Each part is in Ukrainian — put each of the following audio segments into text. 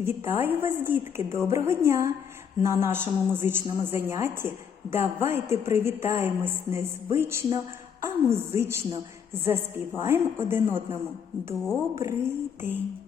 Вітаю вас, дітки! Доброго дня! На нашому музичному занятті давайте привітаємось незвично, а музично. Заспіваємо один одному. Добрий день!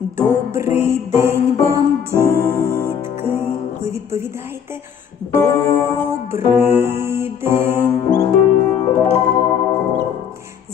Добрий день вам, дітки! Ви відповідаєте Добрий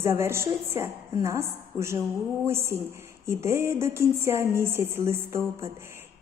Завершується нас уже осінь, іде до кінця місяць листопад,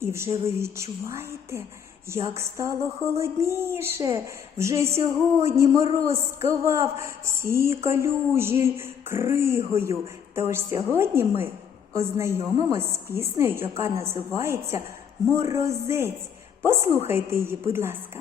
і вже ви відчуваєте, як стало холодніше. Вже сьогодні мороз сковав всі калюжі кригою. Тож сьогодні ми ознайомимось з піснею, яка називається Морозець. Послухайте її, будь ласка.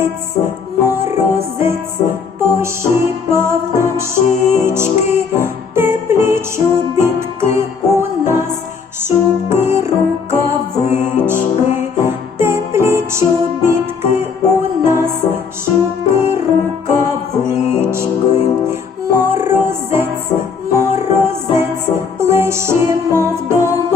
Морозець, морозець, пощіпав нам щічки, теплі чобітки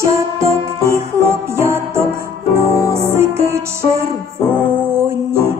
дівчаток і хлоп'яток носики червоні.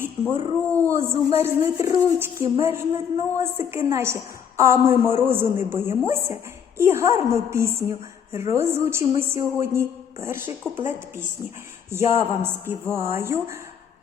Від морозу мерзнуть ручки, мерзнуть носики наші. А ми морозу не боїмося і гарну пісню розучимо сьогодні. Перший куплет пісні. Я вам співаю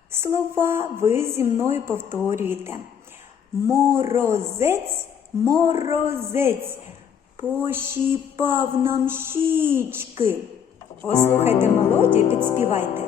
слова, ви зі мною повторюєте. Морозець, морозець, пощіпав нам щічки. Послухайте мелодію, підспівайте.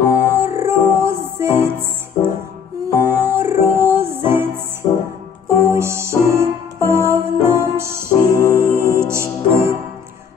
Морозець, морозець, пощіпав нам щічки.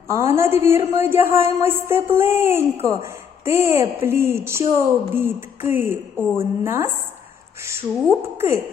А на двір ми одягаємось тепленько. Теплі чобітки у нас, шубки,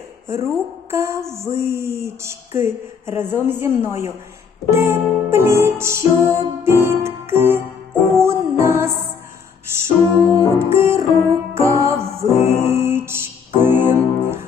рукавички. Разом зі мною. Теплі чобітки у нас, шубки, рукавички.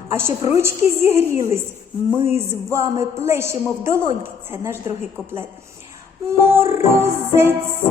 А щоб ручки зігрілись, ми з вами плещемо в долоньки. Це наш другий куплет. Морозець,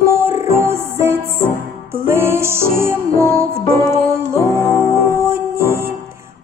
морозець, плещемо в долоні.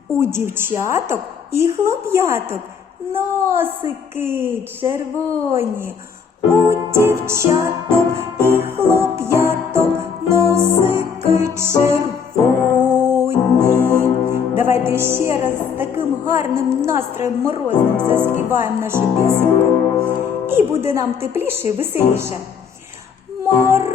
У дівчаток і хлоп'яток носики червоні. У дівчаток і хлоп'яток носики червоні. Давайте ще раз з таким гарним настроєм морозним заспіваємо нашу пісеньку. І буде нам тепліше і веселіше. Морозець,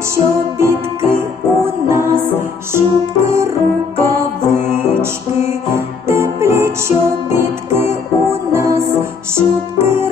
чобітки у нас, шубки, рукавички, теплі чобітки у нас, шубки,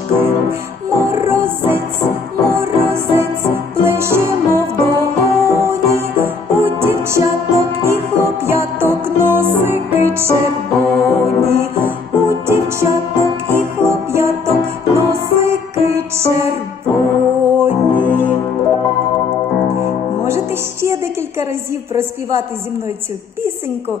ще декілька разів проспівати зі мною цю пісеньку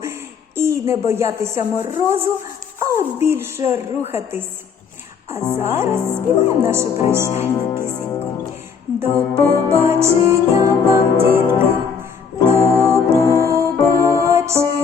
і не боятися морозу, а більше рухатись. А зараз співаємо нашу прощальну пісеньку. До побачення вам, дітки, до побачення.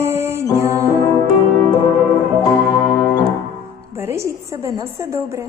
Бережіть себе на все добре.